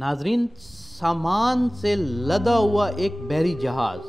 नाजरीन, सामान से लदा हुआ एक बहरी जहाज़,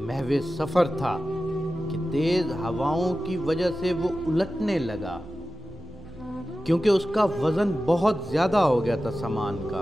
महवे सफ़र था कि तेज़ हवाओं की वजह से वो उलटने लगा। क्योंकि उसका वज़न बहुत ज़्यादा हो गया था सामान का।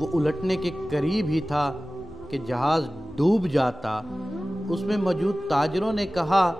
वो उलटने के करीब ही था कि जहाज़ डूब जाता। उसमें मौजूद ताजरों ने कहा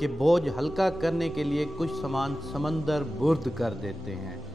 कि बोझ हल्का करने के लिए कुछ सामान समंदर बुर्द कर देते हैं।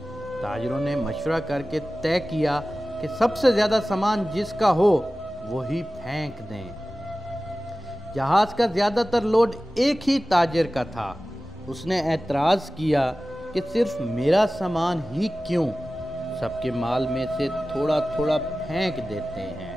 ताजरों ने मशवरा करके तय किया कि सबसे ज़्यादा सामान जिसका हो, वही फेंक दें। जहाज़ का ज़्यादातर लोड एक ही ताजर का था। उसने एतराज़ किया कि सिर्फ़ मेरा सामान ही क्यों? सबके माल में से थोड़ा थोड़ा फेंक देते हैं।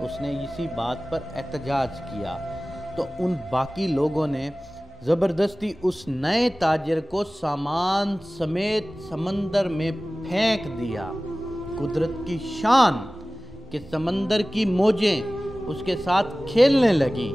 उसने इसी बात पर एहतजाज किया। तो उन बाकी लोगों ने ज़बरदस्ती उस नए ताजर को सामान समेत समंदर में फेंक दिया। कुदरत की शान कि समंदर की मोजें उसके साथ खेलने लगी।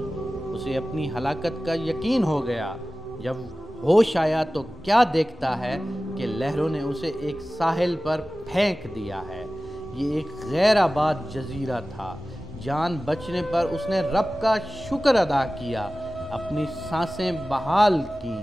उसे अपनी हलाकत का यकीन हो गया। जब होश आया तो क्या देखता है कि लहरों ने उसे एक साहिल पर फेंक दिया है। ये एक गैर आबाद जजीरा था। जान बचने पर उसने रब का शुक्र अदा किया। अपनी साँसें बहाल की।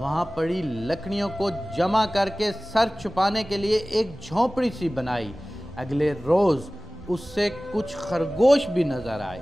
वहाँ पड़ी लकड़ियों को जमा करके सर छुपाने के लिए एक झोंपड़ी सी बनाई। अगले रोज़ उससे कुछ खरगोश भी नज़र आए।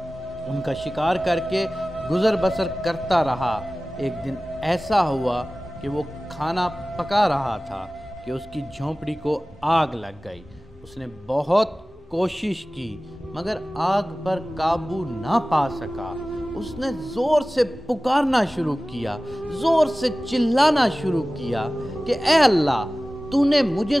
उनका शिकार करके गुज़र बसर करता रहा। एक दिन ऐसा हुआ कि वो खाना पका रहा था कि उसकी झोंपड़ी को आग लग गई। उसने बहुत कोशिश की, मगर आग पर काबू ना पा सका। उसने ज़ोर से पुकारना शुरू किया, ज़ोर से चिल्लाना शुरू किया कि ए अल्लाह, तूने मुझे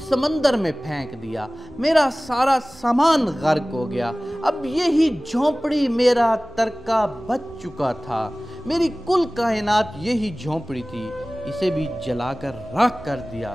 समंदर में फेंक दिया, मेरा सारा सामान गर्क हो गया। अब यही झोंपड़ी मेरा तरका बच चुका था। मेरी कुल कायनात यही झोंपड़ी थी। इसे भी जलाकर राख कर दिया।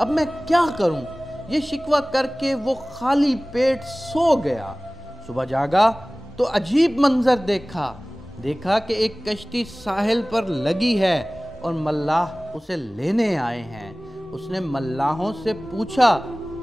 अब मैं क्या करूँ? ये शिकवा करके वो खाली पेट सो गया। सुबह जागा तो अजीब मंजर देखा। देखा कि एक कश्ती साहिल पर लगी है और मल्लाह उसे लेने आए हैं। उसने मल्लाहों से पूछा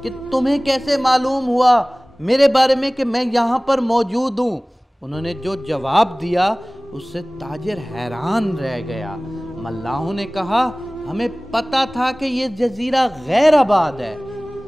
कि तुम्हें कैसे मालूम हुआ मेरे बारे में कि मैं यहाँ पर मौजूद हूँ? उन्होंने जो जवाब दिया, उससे ताजिर हैरान रह गया। मल्लाहों ने कहा, हमें पता था कि ये जजीरा गैर आबाद है,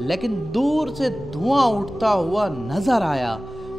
लेकिन दूर से धुआँ उठता हुआ नज़र आया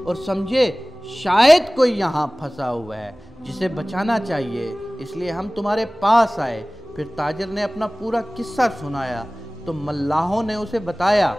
और समझे शायद कोई यहाँ फंसा हुआ है, जिसे बचाना चाहिए। इसलिए हम तुम्हारे पास आए। फिर ताजर ने अपना पूरा किस्सा सुनाया। तो मल्लाहों ने उसे बताया।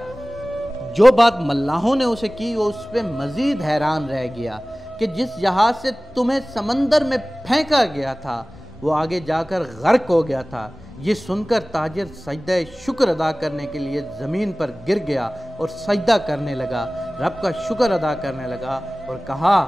जो बात मल्लाहों ने उसे की, वो उस पर मज़ीद हैरान रह गया कि जिस जहाज़ से तुम्हें समंदर में फेंका गया था, वो आगे जाकर गर्क हो गया था। ये सुनकर ताजर सजदा शुक्र अदा करने के लिए ज़मीन पर गिर गया और सजदा करने लगा। रब का शुक्र अदा करने लगा और कहा,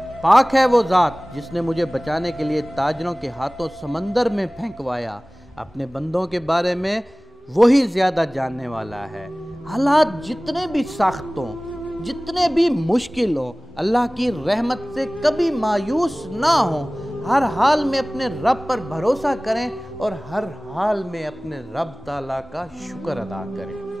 पाक है वो ज़ात जिसने मुझे बचाने के लिए ताजरों के हाथों समंदर में फेंकवाया। अपने बंदों के बारे में वही ज़्यादा जानने वाला है। हालात जितने भी सख्त हों, जितने भी मुश्किल हों, अल्लाह की रहमत से कभी मायूस ना हों। हर हाल में अपने रब पर भरोसा करें और हर हाल में अपने रब ताला का शुक्र अदा करें।